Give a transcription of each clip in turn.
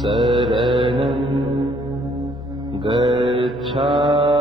शरण गच्छा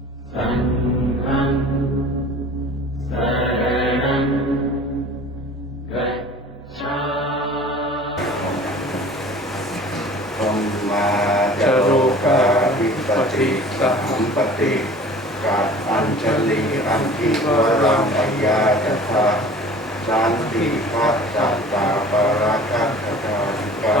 สันติพัสสัตตาปราคัตตาวิกา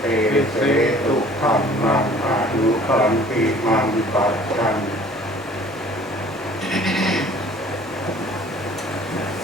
เตเสตุธรรมังอายุคัมปิมังปัจจัน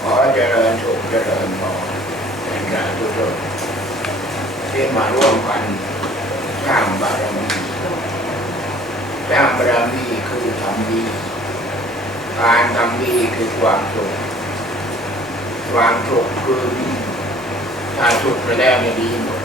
ขอเจริญสุขเจริญพรเป็นการทุกท่านที่มาร่วมกันสร้างบารมีสร้างบารมีคือทำดี การทำดีคือความสุข วามสุขคือถ้าสุขไปแล้วไม่ดีหมด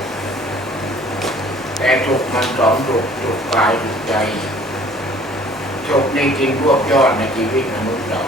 แต่สุขมันสองสุขสุขกายสุขใจสุขในจริงรวบยอดในชีวิตมนุษย์เรา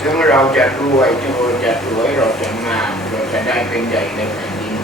ถึงเราจะรวยถึงเราจะสวยเราจะงามเราจะได้เป็นใหญ่ในแผ่นดิน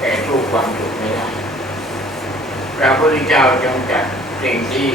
แต่สู้ความสุขไม่ได้พระพุทธเจ้าจงจัดสิ่งที่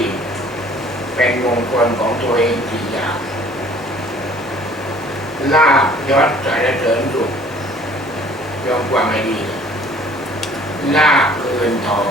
เป็นมงคลของตัวเองสี่อย่าง ลาบยศสารเสริญสุขยอมกว่างให้ดีลาบคือเงินทอง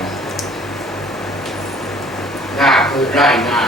ลาบคือไร่นา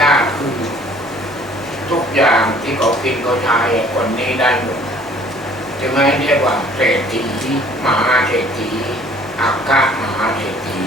ลาบคือทุกอย่างที่เขากินเขาใช้คนนี้ได้หมดจะไม่เรียกว่าเศรษฐีมหาเศรษฐีอักขะมหาเศรษฐี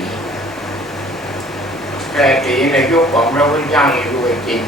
เศรษฐีในยุคของพระพุทธเจ้ารวยจริง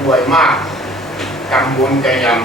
รวยมาก ทำบุญก็ยัง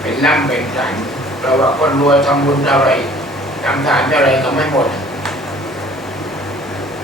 เป็นร่ำเป็นสันเพราะว่าคนรวยทำบุญเท่าไรทำทานเท่าไรก็ไม่หมด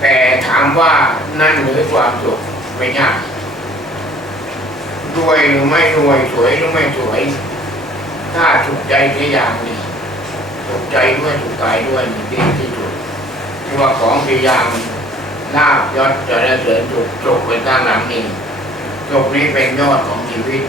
แต่ถามว่านั่นหรือความสุขไม่ใช่รวยหรือไม่รวยสวยหรือไม่สวย ถ้าถูกใจที่อย่างนี้ถูกใจด้วยถูกกายด้วยนี่ดีที่สุดที่ว่าของที่อย่างลาบยศจะได้เสริญสุขสุขเป็นตั้งหลังนี้ สุขนี้เป็นยอดของชีวิต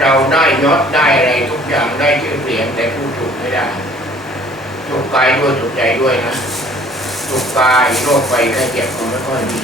เราได้ยศได้อะไรทุกอย่างได้ชื่อเสียงแต่ผู้ถูกไม่ได้ถูกกายด้วยถูกใจด้วยนะถูกกายโรคไปแค่เจ็บก็ไม่ค่อยมี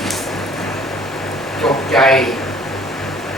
ตกใจ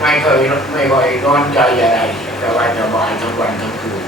ไม่เคยไม่ค่อยร้อนใจอะไรสบายสบายทั้งวันทั้งคืน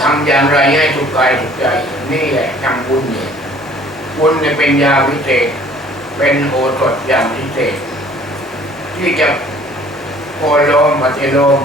ทำอย่างไรให้ทุกกายทุกใจ นี่แหละทำบุญเนี่ย บุญเนี่ยเป็นยาพิเศษ เป็นโอสถอย่างพิเศษ ที่จะโอโลมปฏิโลม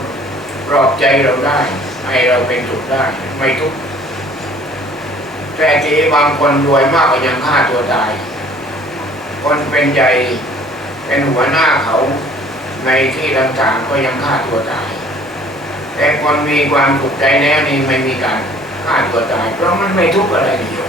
ปลอบใจเราได้ ให้เราเป็นสุขได้ ไม่ทุกข์แต่ทีบางคนรวยมากก็ยังฆ่าตัวตาย คนเป็นใหญ่เป็นหัวหน้าเขาในที่ต่างๆก็ยังฆ่าตัวตาย แต่คนมีความถูกใจแล้วนี่ไม่มีการฆ่าตัวตาย เพราะมันไม่ทุกข์อะไรนิย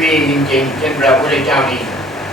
มีจริงๆ เช่นพระพุทธเจ้านี่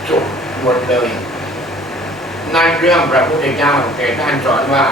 สุขหมดเลยนั่นเรื่องพระพุทธเจ้าแต่ท่านสอนว่า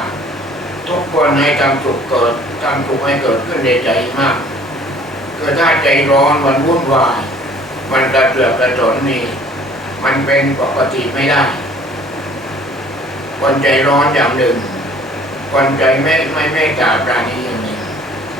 ทุกคนให้ทำสุขเกิดทำสุขให้เกิดขึ้นในใจมากคือถ้าใจร้อนมันวุ่นวาย มันกระเตือกกระสนนี่มันเป็นปกติไม่ได้ คนใจร้อนอย่างหนึ่ง คนใจไม่ไม่ไม่ตาปราณีอย่างหนึ่ง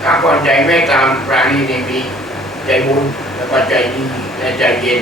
ถ้าคนใจไม่ตามปราณีนี่มีใจบุญ แล้วก็ใจดีและใจเย็น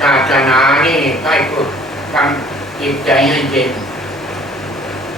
ศาสนานี่ให้ฝึกทำจิตใจให้เย็น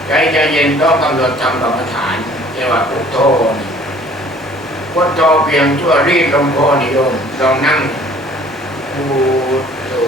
ใจใจเย็นต้องกำหนดทำกรรมฐานเรียกว่าพุทโธพุทโธเพียงชั่วรีดลงคอนิยมลองนั่งพูดดู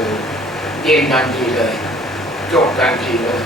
เย็นทันทีเลยจบทันทีเลย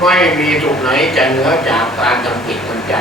ไม่มีสุขไหนจะเหนือจากการทำจิตทำใจ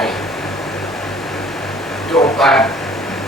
จบกัน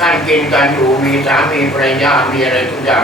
การกินการอยู่มีสามีภรรยามีอะไรทุกอย่าง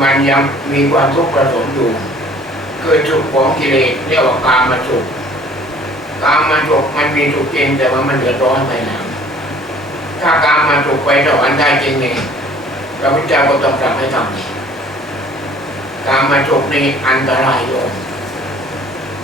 มันยังมีความทุกข์ประสมอยู่มคือสุขของกิเลสเรียกว่าการมาสุขการมาสุขมันมีสุขจริงแต่ว่ามันเดือดร้อนไปแล้วถ้าการมาสุขไปสวรรค์ได้จริงนี่พระพุทธเจ้าก็ต้องสั่งให้ทำการมาสุขนี่อันตรายโยม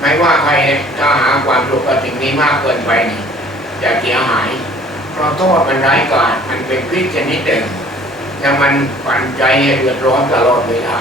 ไม่ว่าใครถ้าหาความสุขกับสิ่งนี้มากเกินไปนี่จะเสียหาย เราโทษมันร้ายกาจมันเป็นพิษชนิดหนึ่งแต่มันปั่นใจให้เดือดร้อนตลอดเวลา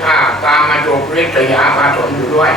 ถ้าการมาถูกริษยาผสมอยู่ด้วย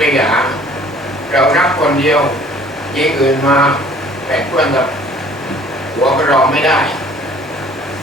ริยาเรารักคนเดียวยิงอื่นมาแต่เพื่อนกับหัวก็รอไม่ได้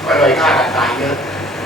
ก็เลยฆ่ากันตายเยอะ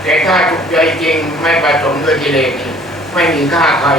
แต่ถ้าถูกใจจริงไม่ผสมด้วยกิเลสนี่ไม่มีฆ่าใคร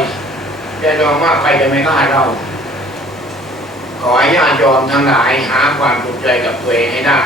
จะยอมว่าใครจะไม่ฆ่าเรา ขอให้ญาติโยมทั้งหลายหาความถูกใจกับตัวเองให้ได้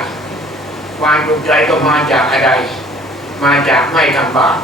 ความถูกใจก็มาจากอะไร มาจากไม่ทำบาป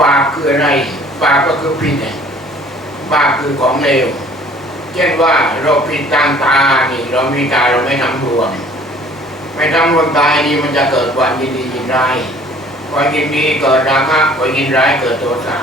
บาปคืออะไรบาปก็คือผิดไงบาปคือของเลวเช่นว่าเราผิดทางตานี่เรามีตาเราไม่ทำรวมไม่ทำรวมตายนี่มันจะเกิดความยินดียินร้ายความยินดีเกิดราคะความยินร้ายเกิดโทสะ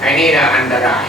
ไอ้นี่แหละอันตราย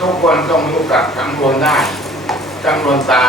ทุกคนต้องรู้กับสำรวมได้สำรวมตา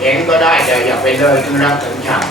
เห็นก็ได้แต่อย่าไปเลยถึงรักถึงชัง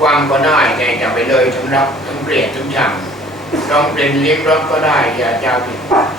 ฟังก็ได้แต่อย่าไปเลยถึงรักถึงเกลียดถึงชังลองเป็นเลิ้มรสก็ได้อย่าจะ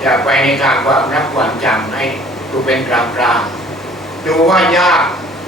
อย่าไปในทางความรักความชังให้ดูเป็นกลางกลางๆดูว่ายาก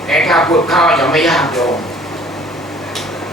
แต่ถ้าพูดเข้าจะไม่ยากโยม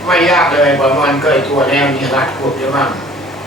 ไม่ยากเลยประมาณเคยตัวแล้วมีหัดพูดใช่ไหม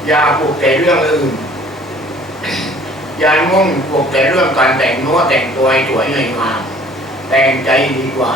อย่าพูดแต่เรื่องอื่น ย่ามุ่งพูดแต่เรื่องการแต่งเนื้อแต่งตัวให้สวยงามแต่งใจดีกว่า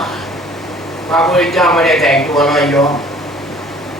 พระพุทธเจ้าไม่ได้แต่งตัวเลยโยม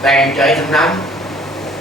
แต่งใจทั้งนั้น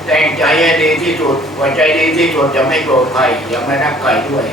แต่งใจให้ดีที่สุดว่าใจดีที่สุดจะไม่โกรธใครจะไม่รักใครด้วย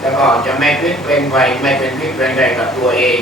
แล้วก็จะไม่พิษเป็นไฟไม่เป็นพิษเป็นใดกับตัวเอง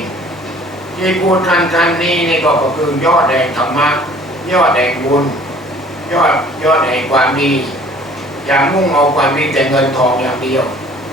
ที่พูดทันทันนี้นี่ก็คือยอดแห่งธรรมะยอดแห่งบุญ ยอดยอดแห่งความดี อย่ามุ่งเอาความดีแต่เงินทองอย่างเดียว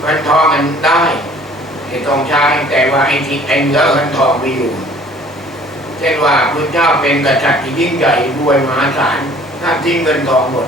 เงินทองมันได้ที่ต้องใช้แต่ว่าไอ้ที่ไอ้เหนือเงินทองมีอยู่ เช่นว่าพระเจ้าเป็นกษัตริย์ที่ยิ่งใหญ่รวยมหาศาลท่านทิ้งเงินทองหมด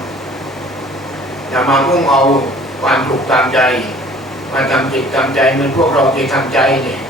อย่ามามุ่งเอาความถูกตามใจ มาทำจิตทำใจเหมือนพวกเราที่ทำใจเนี่ย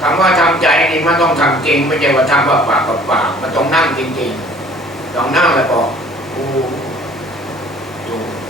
คำว่าทำใจนี่มันต้องทำจริงไม่ใช่ว่าทำปากปากกับปากมันต้องนั่งจริงๆต้องนั่งแล้วบอกกู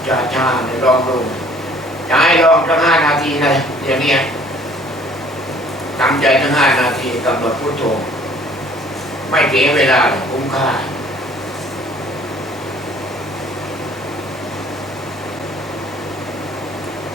ชาชาๆเนี่ยลองดูจะให้ลองสักห้านาทีเลยเดี๋ยวนี้ทำใจทั้งห้านาทีกำหนดพุทโธไม่เสียเวลาเลยคุ้มค่า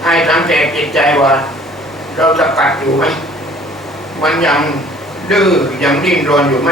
ให้สังเกตจิตใจว่า เราจะกัดอยู่ไหม มันยังดื้อยังดิ้นรนอยู่ไหม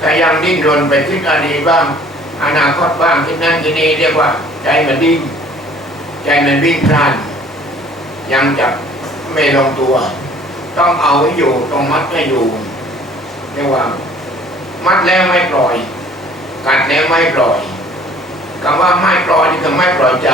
แต่ยังดิ้นรนไปคิดอดีตบ้าง อนาคตบ้างคิดนั่นคิดนี้เรียกว่า ใจมันดิ้นใจมันวิ่งพล่าน ยังจับไม่ลงตัว ต้องเอาไว้อยู่ต้องมัดให้อยู่เรียกว่า มัดแล้วไม่ปล่อย กัดแล้วไม่ปล่อยคำว่าไม่ปล่อยนี่คือไม่ปล่อยใจ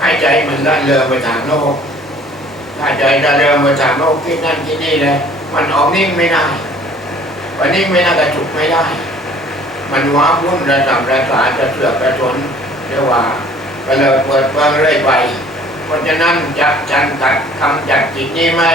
ให้ใจมันละเลงไปทางโลกถ้าใจละเลงไปทางโลกคิดนั่นคิดนี่เลยมันออกนิ่งไม่ได้วันนิ่งไม่ได้กระจุกไม่ได้ มันว้าวุ่นระดับระสาจะเสือกกระสนเรียกว่าก็เลยเปิดเปิงเรื่อยไปเพราะฉะนั้นจับจันกัดคำจัดจิตนี้ไม่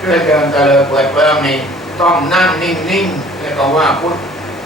เรื่อยเดินก็เลยเปิดเปิงนี่ต้องนั่งนิ่งๆแล้วก็ว่าพุท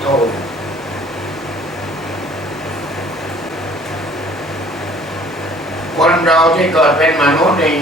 โธคนเราที่เกิดเป็นมนุษย์นี่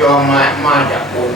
ยอมมามาจากบุญ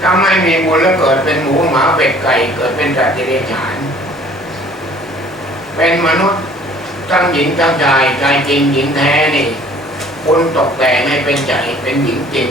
ถ้าไม่มีบุญแล้วเกิดเป็นหมูหมาเป็ดไก่เกิดเป็นสัตว์เดรัจฉาน เป็นมนุษย์ทั้งหญิงทั้งชายชายจริงหญิงแท้นี่คุณตกแต่งให้เป็นใจเป็นหญิงจริง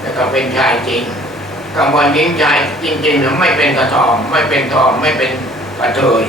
แล้วก็เป็นชายจริงคำว่าหญิงชายจริงๆนะไม่เป็นกระทอมไม่เป็นทอมไม่เป็นกระเทย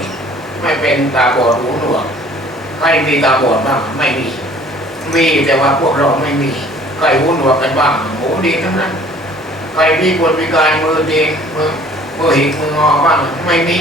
ไม่เป็นตาบอดหูหนวกใครมีตาบอดบ้างไม่มี มีแต่ว่าพวกเราไม่มีใครหูหนวกกันบ้างหูดีทั้งนั้นใครมีคนพิการมือดีมือมือหิกมืองอบ้างไม่มี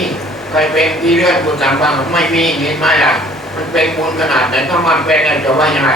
ครเป็นที่เลื่อนบุญสังบ้างไม่มีเห็นไหมล่ะมันเป็นบุญขนาดไหนถ้ามันเป็นจะว่ายังไง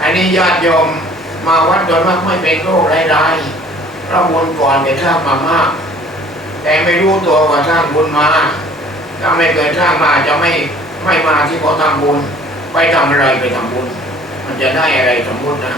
อันนี้ญาติโยมมาวัดโดยมากไม่เป็นโรคร้ายๆเราบุญก่อนไปสร้างมามาก แต่ไม่รู้ตัวว่าสร้างบุญมาถ้าไม่เคยสร้างมาจะไม่ไม่มาที่เขาทำบุญ ไปทำอะไรไปทำบุญ มันจะได้อะไรสมมุตินะ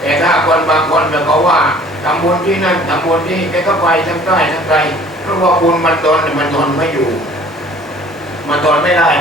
แต่ถ้าคนบางคนเนี่ยเขาว่าทำบุญที่นั่นทำบุญที่แกก็ไปทั้งใต้ทั้งไกลเพราะว่าบุญมันทนมันทนไม่อยู่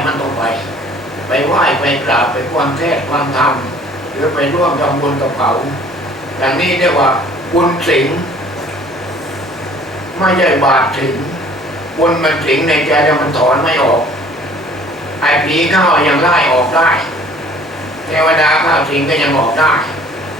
มันต้องไป ไปไหว้ไปกราบไปความเทศความธรรมหรือไปร่วมทำบุญกับเขาอย่างนี้เรียกว่าบุญสิงไม่ใช่บาปถึงบุญมันสิงในใจแล้วมันถอนไม่ออกไอ้ผีเข้ายังไล่ออกได้เทวดาเข้าสิงก็ยังออกได้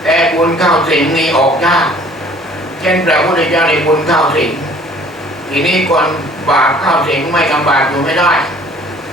แต่บุญเข้าสิงนี่ออกยากเช่นพระพุทธเจ้าในบุญเข้าสิงทีนี้คนบาปเข้าสิงไม่ทำบาปอยู่ไม่ได้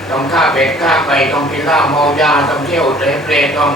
ต้องฆ่าเป็ดฆ่าไก่ต้องกินเหล้าเมายาต้องเที่ยวเตะเปรตต้อง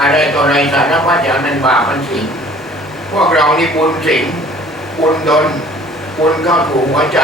อะไรต่ออะไรสารพัดอย่างนั้นบาปมันสิงพวกเรานี่บุญสิงบุญดนบุญเข้าถูกหัวใจ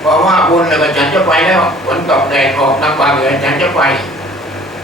เพราะว่าบุญเนี่ยฉันจะไปแล้วฝนตกแดดออกน้ำบาเหลือฉันจะไป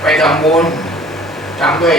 ไปทำบุญทำด้วย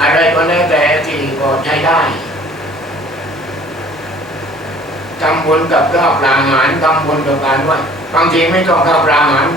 อะไรก็แล้วแต่ที่ก็ใช้ได้ทำบุญกับข้าวปลาอาหารทำบุญกับการไหว บางทีไม่ต้องข้าปลาอาหาร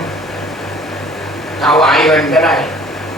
ถวายเงินก็ได้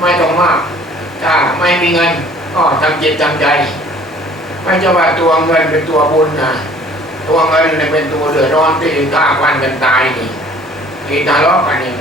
ไม่ต้องมากถ้าไม่มีเงินก็ทำจิตทำใจไม่ใช่ว่าตัวเงินเป็นตัวบุญนะตัวเงินเนี่ยเป็นตัวเดือดร้อนที่ฆ่าวันกันตายนี่ที่ทะเลาะกันนี่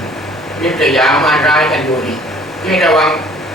นิสยามาร้ายกันอยู่นี่ที่ระวัง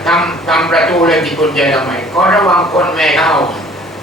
ทำทำประตูเลยที่กุญแจทำไมก็ระวังคนแม่เข้า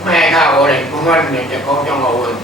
แม่เข้าอะไรเงินเนี่ยจะเขาจ้องเอาเงิน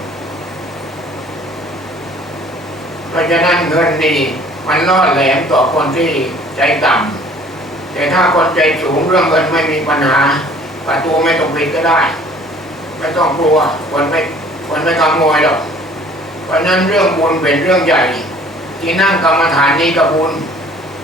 เพราะฉะนั้นเงินนี่มันล่อแหลมต่อคนที่ใจต่ำแต่ถ้าคนใจสูงเรื่องเงินไม่มีปัญหา ประตูไม่ต้องปิดก็ได้ ไม่ต้องกลัวคนไม่คนไม่ขโมยหรอกเพราะนั้นเรื่องบุญเป็นเรื่องใหญ่ ที่นั่งกรรมฐานนี้กับบุญ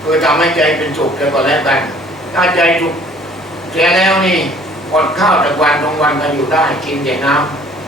คือทำให้ใจเป็นสุขแล้วก็แล้วกัน ถ้าใจสุขเสียแล้วนี่อดข้าวจากวันตรงวันก็อยู่ได้กินแต่น้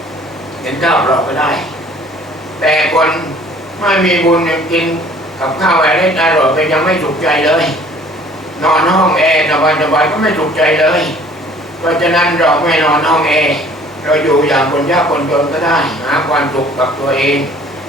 ำเห็นข้าวเราก็ได้ แต่คน ไม่มีบุญยังกินกับข้าวอะไรได้อร่อยก็ยังไม่ถูกใจเลย นอนห้องแอร์สบายสบายก็ไม่ถูกใจเลย เพราะฉะนั้นเราไม่นอนห้องแอร์เราอยู่อย่างคนยากคนจนก็ได้หาความสุขกับตัวเอง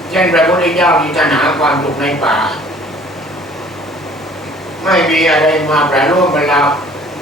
เช่นพระพุทธเจ้ามีท่านหาความสุขในป่า ไม่มีอะไรมาประโลมเรา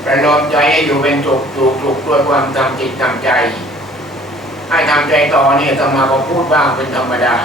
ประโลมใจให้อยู่เป็นสุขสุขสุขด้วยความทำจิตทำใจ ให้ทำใจต่อเนี่ยธรรมาก็พูดบ้างเป็นธรรมดา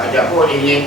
เราจะพูดอีกนิด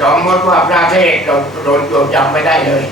สมมติว่าพระเทศเราโดนตัวจำไม่ได้เลย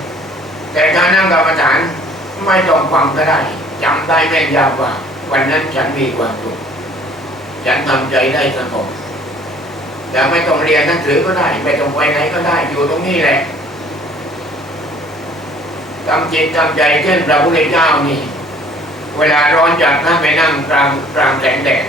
แต่ถ้านั่งกรรมฐานไม่ต้องฟังก็ได้จำได้แม่นยำว่า วันนั้นฉันมีความสุขฉันทำใจได้สงบแต่ไม่ต้องเรียนหนังสือก็ได้ ไม่ต้องไปไหนก็ได้อยู่ตรงนี้แหละทำจิตทำใจเช่นพระพุทธเจ้านี่ เวลาร้อนจัดท่านไปนั่งกลางกลางแสงแดด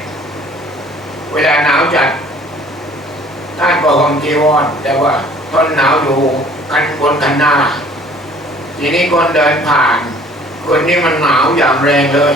เวลาหนาวจัด ท่านก็ห่มจีวรแต่ว่าทนหนาวอยู่กันบนกันหน้า ทีนี้คนเดินผ่าน คนนี้มันหนาวอย่างแรงเลย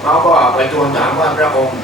เขาก็ไปทูลถามว่าพระองค์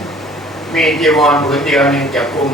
มีจีวรผืนเดียวนี่จะคุม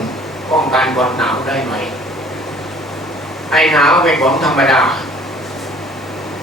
ป้องกันความหนาวได้ไหมไอหนาวเป็นของธรรมดา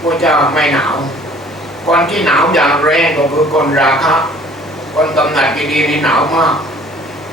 พระเจ้าไม่หนาวคนที่หนาวอย่างแรงก็คือคนราคะคนกำหนัดกีดีนี่หนาวมาก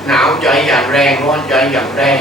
หนาวใจอย่างแรงร้อนใจอย่างแรง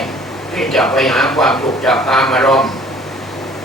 ที่จะไปหาความสุขจากตามอารมณ์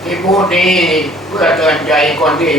ที่พูดนี้เพื่อเตือนใจคนที่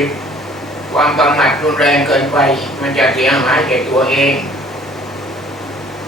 ความกำหนัดรุนแรงเกินไป มันจะเสียหายแก่ตัวเอง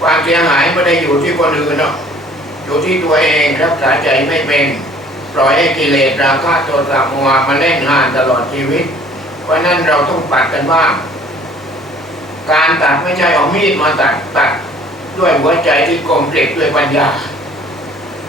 ความเสียหายไม่ได้อยู่ที่คนอื่นหรอกอยู่ที่ตัวเองรักษาใจไม่เป็นปล่อยให้กิเลสราคะโทสะโมหะมาเล่นงานตลอดชีวิต เพราะนั้นเราต้องปัดกันบ้างการตัดไม่ใช่เอามีดมาตัดตัด ด้วยหัวใจที่กลมเกล็ดด้วยปัญญา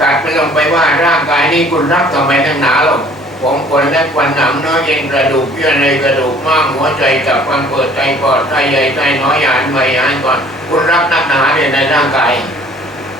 ตัดไปลงไปว่าร่างกายนี้คุณรักทำไมทั้งหนาหรอกผมคนและควันหนังเนื้อเย็นกระดูกเยื่อในกระดูกม้ามหัวใจกับความเปิดใจปอดไตใหญ่ไตน้อยหยานใบหยานก่อนคุณรักนักหนาเนี่ยในร่างกาย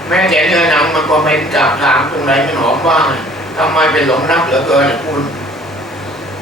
แม้แต่เนื้อหนังมันก็เป็นจากถามตรงไหนมันหอมบ้างทำไมเป็นหลงรักเหลือเกินคุณ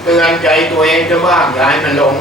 เตือนใจตัวเองจะบ้าอย่าให้มันหลง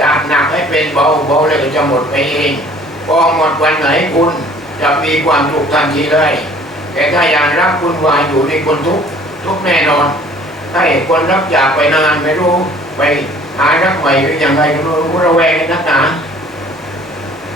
จากหนักให้เป็นเบาเบาเลยก็จะหมดไปเอง พอหมดวันไหนคุณจะมีความสุขทันทีได้แต่ถ้าอย่างรักคุณวายอยู่ในคนทุกข์ทุกแน่นอน ถ้าเห็นคนรักจากไปนานไม่รู้ไปหารักใหม่หรืออย่างไรก็ไม่รู้ระแวงนักหนา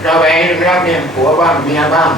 ระแวงรักเนี่ยผัวบ้างเมียบ้าง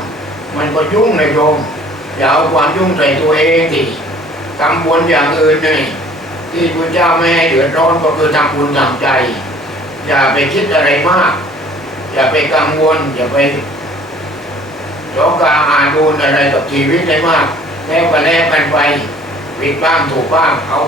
มันก็ยุ่งเลยโยมอย่าเอาความยุ่งใส่ตัวเองสิทำบุญอย่างอื่นนี่ที่พระเจ้าไม่ให้เดือดร้อนก็คือทำบุญทำใจ อย่าไปคิดอะไรมาก อย่าไปกังวล อย่าไปสองกาอ่านดูอะไรกับชีวิตได้มากแล้วก็แล้วกันไปผิดบ้างถูกบ้างเอา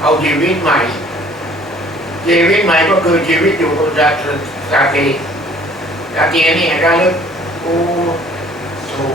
เอาชีวิตใหม่ ชีวิตใหม่ก็คือชีวิตอยู่กับสติสตินี่ระลึกกูสู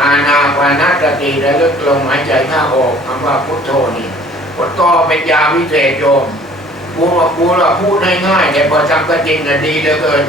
อาณาปานาสติระลึกลมหายใจเข้าออกคำว่าพุทโธนี่พุทโธเป็นยาวิเศษโยม กูว่ากูเราพูดง่ายๆแต่พอทำก็จริงนะดีเหลือเกิน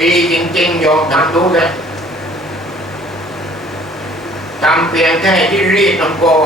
ดีจริงๆโยมทำดูเลยทำเพียงแค่ที่รีดน้ำกอ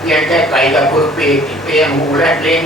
เพียงแค่ไก่กับพือปีกเพียงหูและลิ้น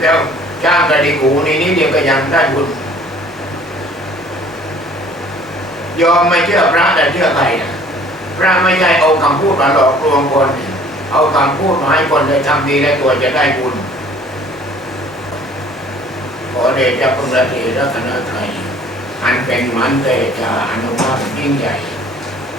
แล้วจ้างกระดิกหูนี่นี่เดียวก็ยังได้บุญยอมไม่เชื่อพระแต่เชื่อใครนะพระไม่ใช่เอาคำพูดมาหลอกลวงคน เอาคำพูดมาให้คนได้ทำดีและตัวจะได้บุญ ขอเดชะพระเถระคณะไทยอันเป็นมันเตชาอนุภาพยิ่งใหญ่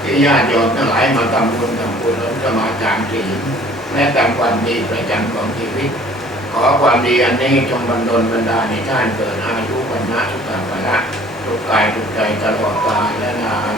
ที่ญาติโยมทั้งหลายมาทำบุญทำบุญแล้วสมาจารศีลและทำความดีประจำของชีวิต ขอความดีอันนี้จงบันดลบรรดาในท่านเกิดอายุวันนะสุขภาระทุกกายทุกใจตลอดกาลและนาน